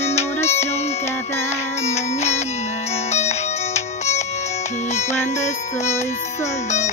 en oración cada mañana. Y cuando estoy solo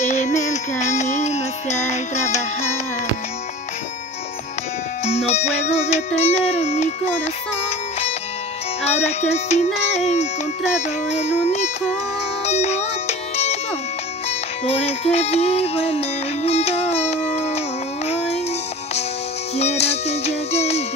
en el camino hacia el trabajar no puedo detener mi corazón. Ahora que al fin he encontrado el único motivo por el que vivo en el mundo hoy quiero que llegue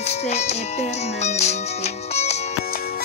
esté eternamente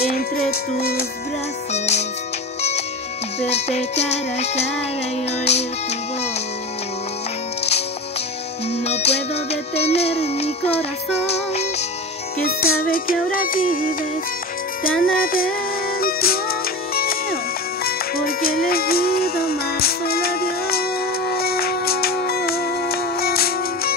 entre tus brazos verte cara a cara y oír tu voz. No puedo detener mi corazón que sabe que ahora vives tan adentro mío, porque le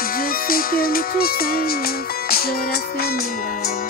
Yo sé que muchos años lloraste a mi lado,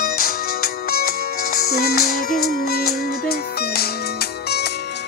te negué mil veces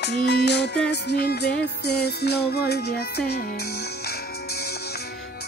y otras mil veces lo volví a hacer.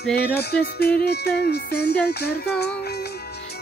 Pero tu espíritu encendió el perdón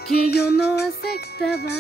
que yo no aceptaba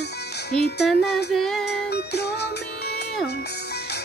y tan adentro mío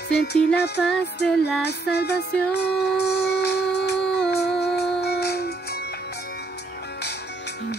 sentí la paz de la salvación.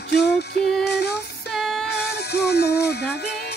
Yo quiero ser como David,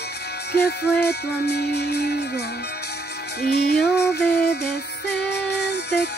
que fue tu amigo, y obedecerte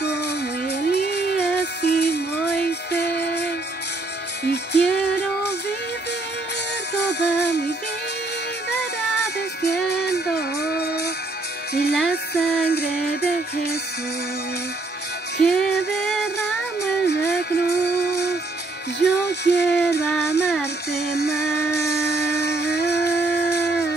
como Elías y Moisés.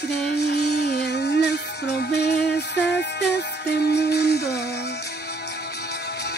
Creí en las promesas de este mundo,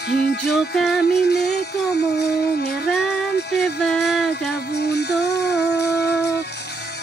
y yo caminé como un errante vagabundo.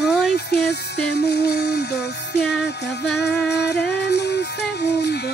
Hoy si este mundo se acabara en un segundo,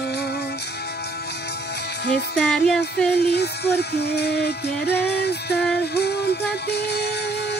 estaría feliz porque quiero estar junto a ti.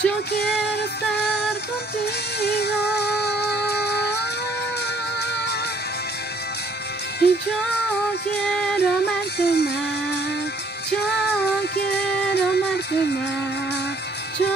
Yo quiero estar contigo. Y yo quiero amarte más, yo quiero amarte más, yo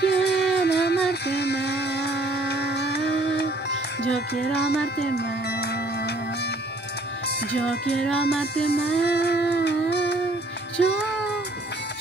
quiero amarte más, yo quiero amarte más, yo quiero amarte más, yo,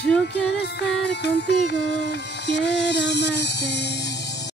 yo quiero estar contigo, quiero amarte.